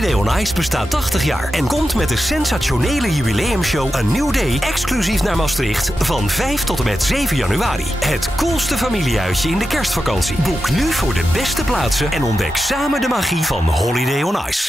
Holiday on Ice bestaat 80 jaar en komt met de sensationele jubileumshow A New Day exclusief naar Maastricht van 5 tot en met 7 januari. Het coolste familieuitje in de kerstvakantie. Boek nu voor de beste plaatsen en ontdek samen de magie van Holiday on Ice.